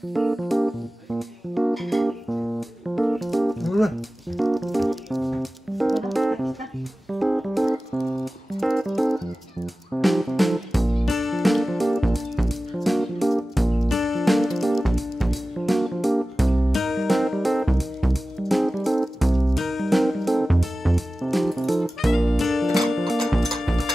不是